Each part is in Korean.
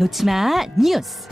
놓지마 뉴스.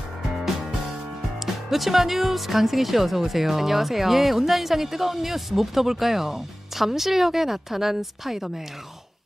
놓지마 뉴스 강승희 씨 어서 오세요. 안녕하세요. 예, 온라인상의 뜨거운 뉴스 뭐부터 볼까요? 잠실역에 나타난 스파이더맨.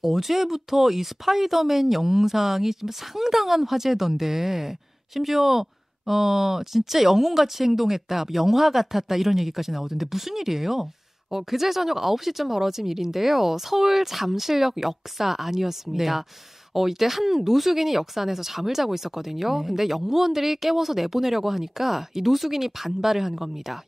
어제부터 이 스파이더맨 영상이 좀 상당한 화제던데 심지어 어 진짜 영웅같이 행동했다, 영화 같았다 이런 얘기까지 나오던데 무슨 일이에요? 어, 그제 저녁 9시쯤 벌어진 일인데요. 서울 잠실역 역사 안이었습니다. 네. 어, 이때 한 노숙인이 역사 안에서 잠을 자고 있었거든요. 네. 근데 역무원들이 깨워서 내보내려고 하니까 이 노숙인이 반발을 한 겁니다.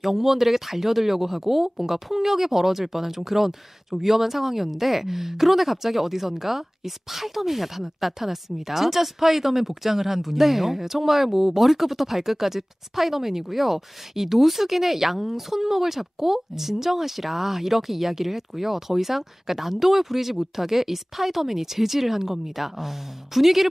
역무원들에게 달려들려고 하고 뭔가 폭력이 벌어질 뻔한 좀 그런 좀 위험한 상황이었는데 음. 그런데 갑자기 어디선가 이 스파이더맨이 나타나, 나타났습니다. 진짜 스파이더맨 복장을 한 분이에요. 네, 정말 뭐 머리끝부터 발끝까지 스파이더맨이고요. 이 노숙인의 양 손목을 잡고 네. 진정하시라 이렇게 이야기를 했고요. 더 이상 그러니까 난동을 부리지 못하게 이 스파이더맨이 제지를 한 겁니다. 어. 분위기를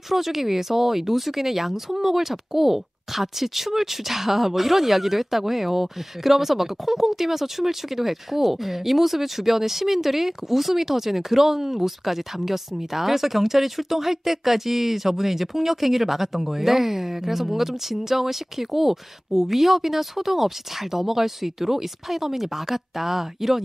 풀어주기 위해서 이 노숙인의 양 손목을 잡고 같이 춤을 추자 뭐 이런 이야기도 했다고 해요. 그러면서 막그 콩콩 뛰면서 춤을 추기도 했고 예. 이 모습에 주변의 시민들이 그 웃음이 터지는 그런 모습까지 담겼습니다. 그래서 경찰이 출동할 때까지 저분의 이제 폭력 행위를 막았던 거예요. 네. 그래서 음. 뭔가 좀 진정을 시키고 뭐 위협이나 소동 없이 잘 넘어갈 수 있도록 이 스파이더맨이 막았다. 이런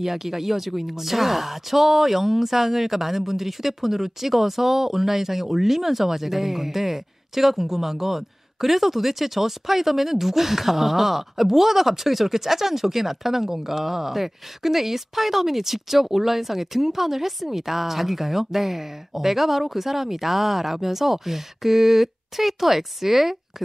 이야기가 이어지고 있는 건데요. 자, 저 영상을 그러니까 많은 분들이 휴대폰으로 찍어서 온라인상에 올리면서 화제가 네. 된 건데 제가 궁금한 건 그래서 도대체 저 스파이더맨은 누군가? 아, 뭐하다 갑자기 저렇게 짜잔 저기에 나타난 건가? 네. 근데 이 스파이더맨이 직접 온라인상에 등판을 했습니다. 자기가요? 네. 어. 내가 바로 그 사람이다. 라면서 예. 그 트위터 X에 그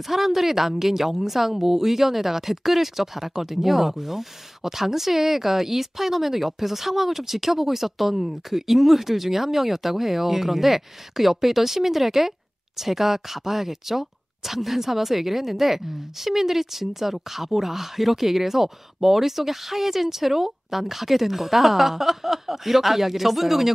사람들이 남긴 영상 뭐 의견에다가 댓글을 직접 달았거든요. 뭐라고요? 어, 당시에 그이 스파이더맨도 옆에서 상황을 좀 지켜보고 있었던 그 인물들 중에 한 명이었다고 해요. 예, 그런데 그 옆에 있던 시민들에게 제가 가봐야겠죠? 장난 삼아서 얘기를 했는데 음. 시민들이 진짜로 가보라 이렇게 얘기를 해서 머릿속에 하얘진 채로 난 가게 된 거다 이렇게 아, 이야기를 저분도 했어요. 그냥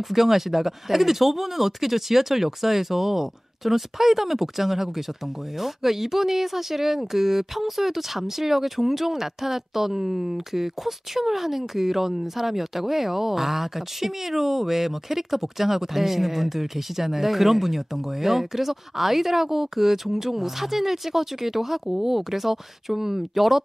구경하시다가. 네. 아, 근데 저분은 어떻게 저 지하철 역사에서 저런 스파이더맨 복장을 하고 계셨던 거예요? 그러니까 이분이 사실은 그 평소에도 잠실역에 종종 나타났던 그 코스튬을 하는 그런 사람이었다고 해요. 아, 그러니까 취미로 왜 뭐 캐릭터 복장하고 다니시는 네. 분들 계시잖아요. 네. 그런 분이었던 거예요? 네, 그래서 아이들하고 그 종종 뭐 아. 사진을 찍어주기도 하고 그래서 좀 여럿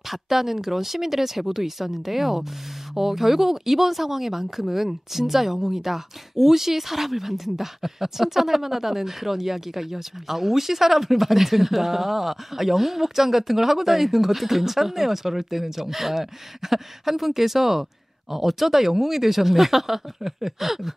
봤다는 그런 시민들의 제보도 있었는데요. 음. 어, 결국 이번 상황에만큼은 진짜 음. 영웅이다. 옷이 사람을 만든다. 칭찬할 만하다는 그런 이야기가 이어집니다. 아, 옷이 사람을 만든다. 아, 영웅 복장 같은 걸 하고 다니는 것도 괜찮네요. 저럴 때는 정말. 한 분께서 어, 어쩌다 영웅이 되셨네요.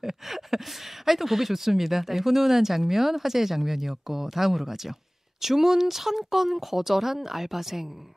네. 하여튼 보기 좋습니다. 네, 네. 훈훈한 장면, 화제의 장면이었고 다음으로 가죠. 주문 천 건 거절한 알바생.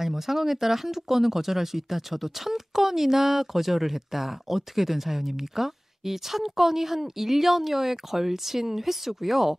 아니 뭐 상황에 따라 한두 건은 거절할 수 있다 쳐도 천 건이나 거절을 했다. 어떻게 된 사연입니까? 이 천 건이 한 1년여에 걸친 횟수고요.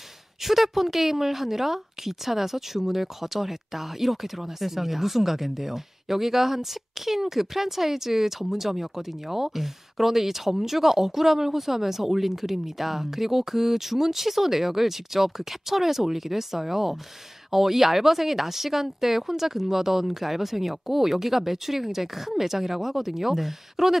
휴대폰 게임을 하느라 귀찮아서 주문을 거절했다. 이렇게 드러났습니다. 세상에 무슨 가게인데요? 여기가 한 치킨 그 프랜차이즈 전문점이었거든요. 예. 그런데 이 점주가 억울함을 호소하면서 올린 글입니다. 음. 그리고 그 주문 취소 내역을 직접 그 캡처를 해서 올리기도 했어요. 음. 어, 이 알바생이 낮 시간대 혼자 근무하던 그 알바생이었고 여기가 매출이 굉장히 큰 매장이라고 하거든요. 네. 그런데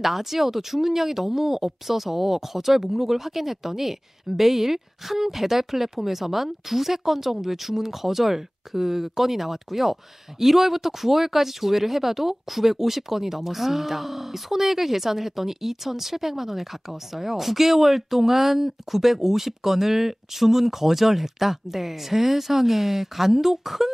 낮이어도 주문량이 너무 없어서 거절 목록을 확인했더니 매일 한 배달 플랫폼에서만 두세 건 정도의 주문 거절 그 건이 나왔고요. 1월부터 9월까지 조회를 해봐도 950건이 넘었습니다. 이 손해액을 계산을 했더니 2,700만 원에 가까웠어요. 9개월 동안 950건을 주문 거절했다. 네. 세상에 간도 큰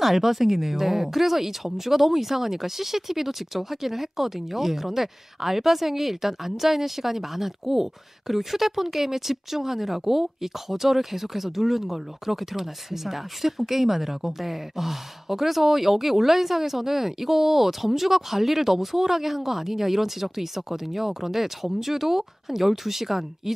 알바생이네요. 네, 그래서 이 점주가 너무 이상하니까 CCTV도 직접 확인을 했거든요. 예. 그런데 알바생이 일단 앉아 있는 시간이 많았고 그리고 휴대폰 게임에 집중하느라고 이 거절을 계속해서 누른 걸로 그렇게 드러났습니다. 휴대폰 게임하느라고. 네. 아, 어, 그래서 여기 온라인상에서는 이거 점주가 관리를 너무 소홀하게 한 거 아니냐 이런 지적도 있었거든요. 그런데 점주도 한 12시간 이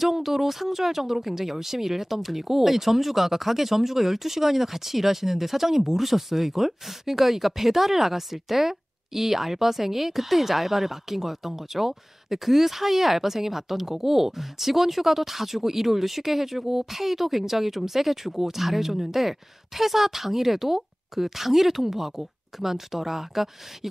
정도로 상주할 정도로 굉장히 열심히 일을 했던 분이고 아니 점주가 아까 가게 점주가 12시간이나 같이 일하시는데 사장님 모르셨어요, 이걸? 그러니까 이가 배달을 나갔을 때 이 알바생이 그때 이제 알바를 맡긴 거였던 거죠. 근데 그 사이에 알바생이 받던 거고 음. 직원 휴가도 다 주고 일요일도 쉬게 해주고 페이도 굉장히 좀 세게 주고 잘해줬는데 퇴사 당일에도 그 당일에 통보하고 그만두더라. 그러니까 이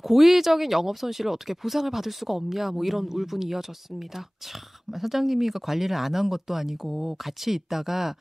고의적인 영업 손실을 어떻게 보상을 받을 수가 없냐 뭐 이런 음. 울분이 이어졌습니다. 참 사장님이 그 관리를 안 한 것도 아니고 같이 있다가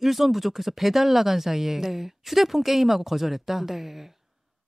일손 부족해서 배달 나간 사이에 네. 휴대폰 게임하고 거절했다. 네.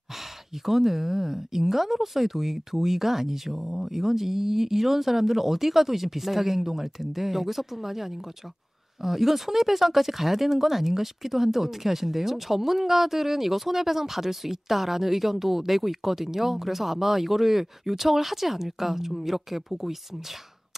아, 이거는 인간으로서의 도의, 도의가 아니죠. 이건 이, 이런 사람들은 어디 가도 이제 비슷하게 네. 행동할 텐데. 여기서뿐만이 아닌 거죠. 어, 이건 손해배상까지 가야 되는 건 아닌가 싶기도 한데 음, 어떻게 하신대요? 지금 전문가들은 이거 손해배상 받을 수 있다라는 의견도 내고 있거든요. 음. 그래서 아마 이거를 요청을 하지 않을까 음. 좀 이렇게 보고 있습니다.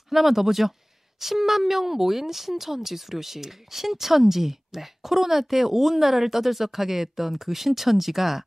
하나만 더 보죠. 10만 명 모인 신천지 수료식. 신천지. 네. 코로나 때 온 나라를 떠들썩하게 했던 그 신천지가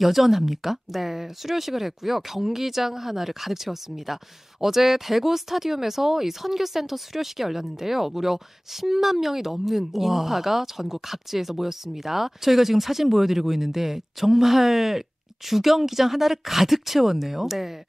여전합니까? 네, 수료식을 했고요. 경기장 하나를 가득 채웠습니다. 어제 대구 스타디움에서 이 선교센터 수료식이 열렸는데요. 무려 10만 명이 넘는 와. 인파가 전국 각지에서 모였습니다. 저희가 지금 사진 보여드리고 있는데 정말 주경기장 하나를 가득 채웠네요. 네.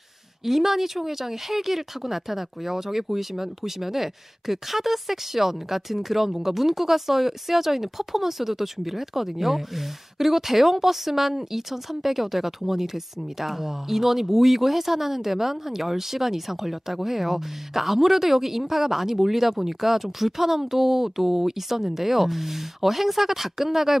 이만희 총회장이 헬기를 타고 나타났고요. 저기 보이시면 보시면은 그 카드 섹션 같은 그런 뭔가 문구가 써, 쓰여져 있는 퍼포먼스도 또 준비를 했거든요. 네, 네. 그리고 대형 버스만 2,300여 대가 동원이 됐습니다. 와. 인원이 모이고 해산하는 데만 한 10시간 이상 걸렸다고 해요. 음. 그러니까 아무래도 여기 인파가 많이 몰리다 보니까 좀 불편함도 또 있었는데요. 음. 어, 행사가 다 끝나갈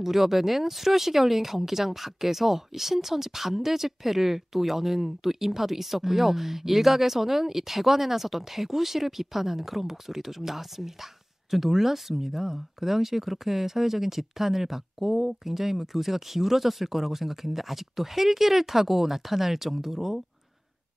무렵에는 수료식이 열린 경기장 밖에서 이 신천지 반대 집회를 또 여는 또 인파도 있었고요. 음, 음. 일각에서는 이 대관에 나섰던 대구시를 비판하는 그런 목소리도 좀 나왔습니다. 좀 놀랐습니다. 그 당시에 그렇게 사회적인 지탄을 받고 굉장히 뭐 교세가 기울어졌을 거라고 생각했는데 아직도 헬기를 타고 나타날 정도로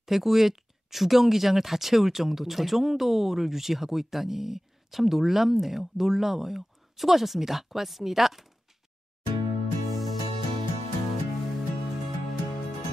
대구의 주경기장을 다 채울 정도 저 네. 정도를 유지하고 있다니 참 놀랍네요. 놀라워요. 수고하셨습니다. 고맙습니다.